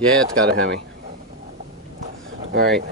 Yeah, it's got a Hemi. Alright,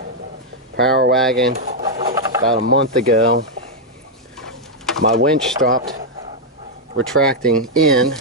Power Wagon, about a month ago, my winch stopped retracting in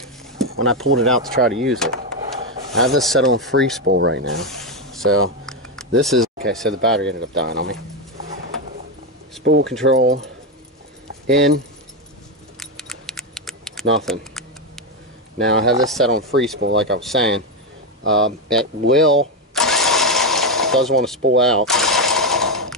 when I pulled it out to try to use it. I have this set on free spool right now. So, this is, okay, so the battery ended up dying on me. Spool control, in, nothing. Now I have this set on free spool like I was saying. Um, it will, does want to spool out.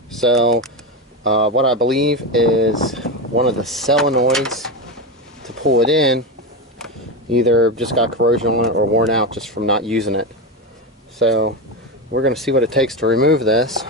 So uh, what I believe is one of the solenoids to pull it in either just got corrosion on it or worn out just from not using it. So we're going to see what it takes to remove this.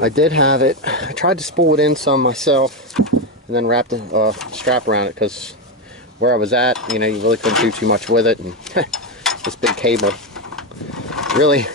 I did have it, I tried to spool it in some myself and then wrapped a uh, strap around it because where I was at, you know, you really couldn't do too much with it. And this big cable, really,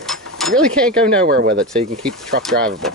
really can't go nowhere with it so you can keep the truck drivable.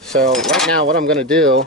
So right now what I'm going to do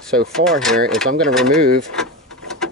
so far here is I'm going to remove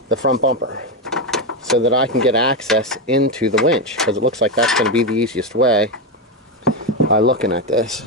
the front bumper so that I can get access into the winch because it looks like that's going to be the easiest way by looking at this.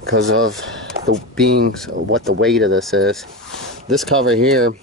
Because of the being what the weight of this is. This cover here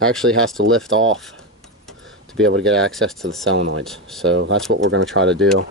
actually has to lift off to be able to get access to the solenoids. So that's what we're going to try to do.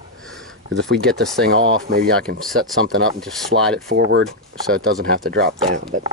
Because if we get this thing off maybe I can set something up and just slide it forward so it doesn't have to drop down. But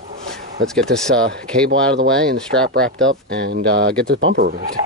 let's get this uh, cable out of the way and the strap wrapped up and uh, get this bumper removed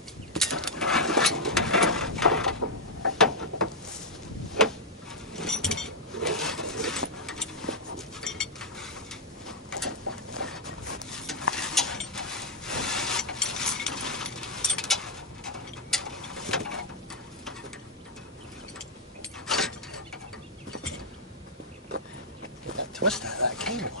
out of that cable.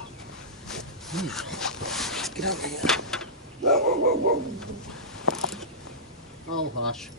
Hmm. Get over here. Oh, hush.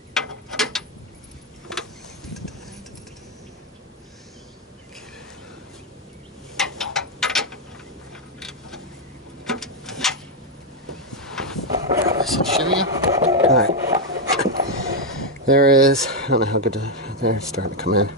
There is, I don't know how good to, there it's starting to come in.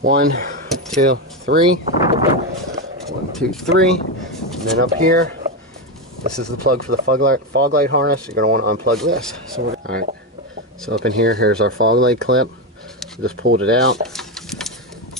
One, two, three. Two, three. And then up here, this is the plug for the fog light, fog light harness. You're going to want to unplug this. So we're, all right. So up in here, here's our fog light clip. We just pulled it out.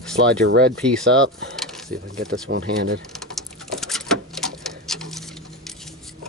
Slide your red piece up. See if I can get this one handed.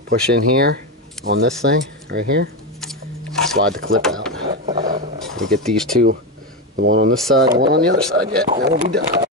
Push in here on this thing right here. Slide the clip out. We get these two, the one on this side, the one on the other side yet, and then we'll be done.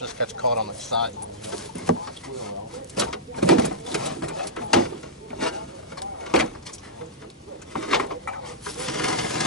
Just gets caught on the side.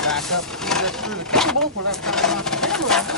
Back up through the cable without cutting off the camera.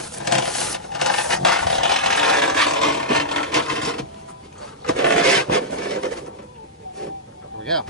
Here we go.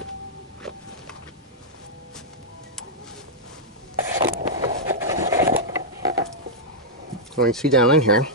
So you can see down in here,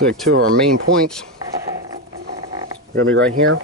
like two of our main points. We're gonna be right here,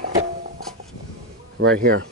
right here.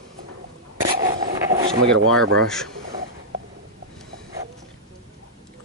So I'm gonna get a wire brush,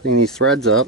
clean these threads up,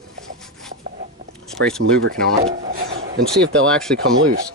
spray some lubricant on it, and see if they'll actually come loose.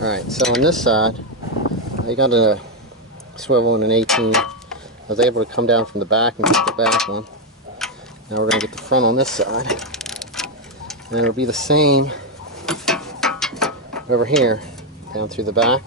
Alright, so on this side, I got a swivel and an 18. I was able to come down from the back and get the back one. Now we're going to get the front on this side. And it'll be the same over here, down through the back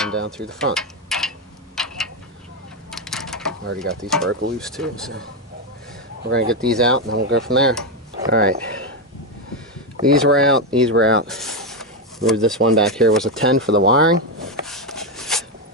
and down through the front. I already got these broke loose too, so we're going to get these out and then we'll go from there. Alright, these were out, these were out. Move this one back here was a 10 for the wiring.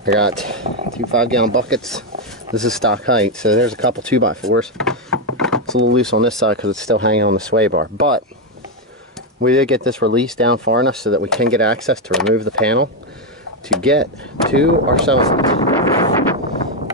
I got two 5 gallon buckets. This is stock height, so there's a couple 2x4s. It's a little loose on this side because it's still hanging on the sway bar. But we did get this release down far enough so that we can get access to remove the panel to get to our solenoid.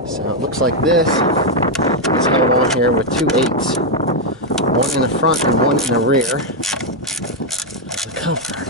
So it looks like this is held on here with two eights. One in the front and one in the rear of the comfort.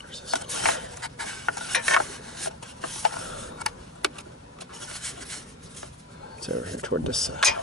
Where's this one? It's here toward this side.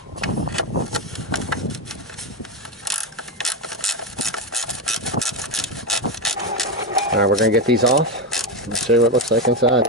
Alright, we're gonna get these off. Let's show you what it looks like inside.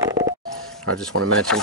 I just want to mention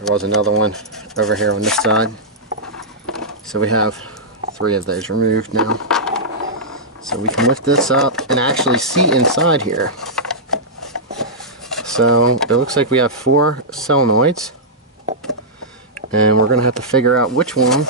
there was another one over here on this side. So we have three of those removed now. So we can lift this up and actually see inside here. So it looks like we have four solenoids. And we're going to have to figure out which one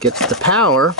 gets the power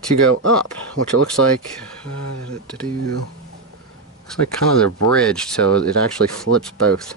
to go up, which it looks like uh, looks like kind of they're bridged, so it actually flips both.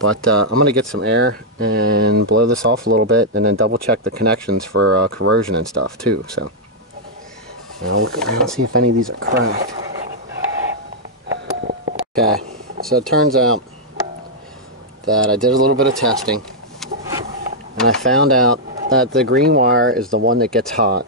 But uh, I'm going to get some air and blow this off a little bit, and then double check the connections for uh, corrosion and stuff too. So now look around, see if any of these are cracked. Okay, so it turns out that I did a little bit of testing, and I found out that the green wire is the one that gets hot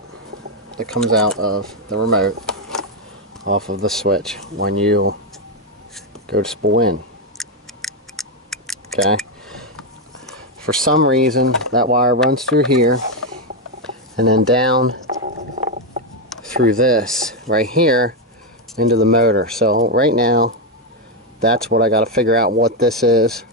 that comes out of the remote off of the switch when you go to spool in. Okay. For some reason, that wire runs through here and then down through this right here into the motor. So right now, that's what I got to figure out what this is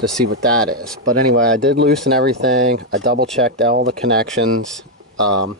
to see what that is. But anyway, I did loosen everything. I double checked all the connections. Um,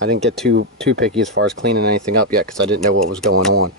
I didn't get too too picky as far as cleaning anything up yet because I didn't know what was going on.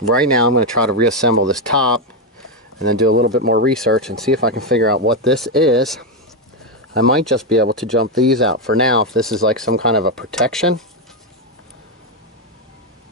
Right now I'm going to try to reassemble this top and then do a little bit more research and see if I can figure out what this is. I might just be able to jump these out for now if this is like some kind of a protection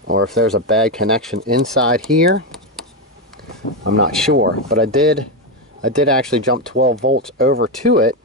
or if there's a bad connection inside here. I'm not sure, but I did I did actually jump 12 volts over to it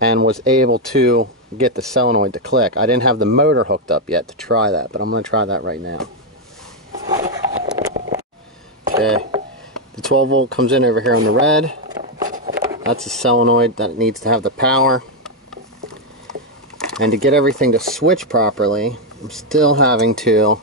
and was able to get the solenoid to click. I didn't have the motor hooked up yet to try that, but I'm going to try that right now. Okay, the 12 volt comes in over here on the red. That's the solenoid that needs to have the power. And to get everything to switch properly, I'm still having to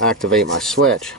activate my switch.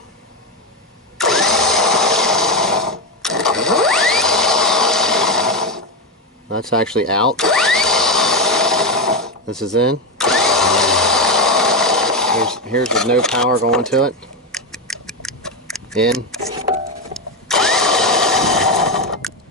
That's actually out. This is in. Here's, here's with no power going to it. In.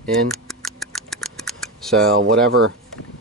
In. So whatever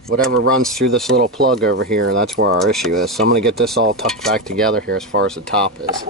whatever runs through this little plug over here, that's where our issue is. So I'm going to get this all tucked back together here as far as the top is.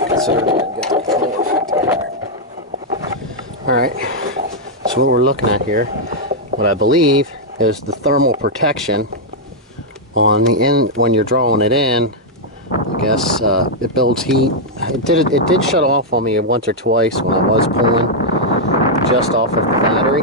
Alright, so what we're looking at here, what I believe is the thermal protection on the end when you're drawing it in. I guess uh, it builds heat. It did it did shut off on me once or twice when I was pulling just off of the battery.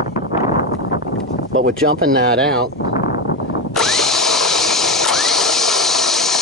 But with jumping that out,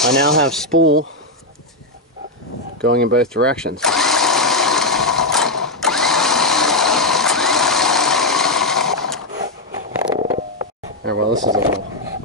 I now have spool going in both directions. This is a little,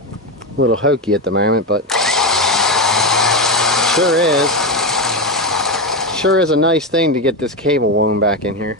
little hokey at the moment, but sure is. Sure is a nice thing to get this cable wound back in here.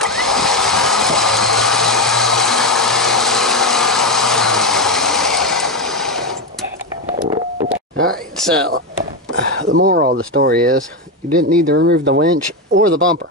Alright, so the moral of the story is you didn't need to remove the winch or the bumper.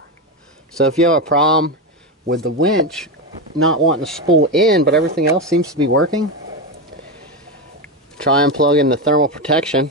So if you have a problem with the winch not wanting to spool in but everything else seems to be working, try and plug in the thermal protection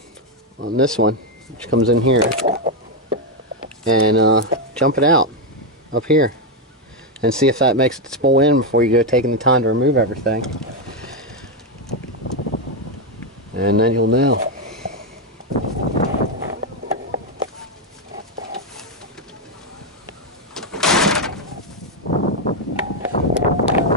on this one, which comes in here, and uh, jump it out up here and see if that makes it spool in before you go taking the time to remove everything. And then you'll know.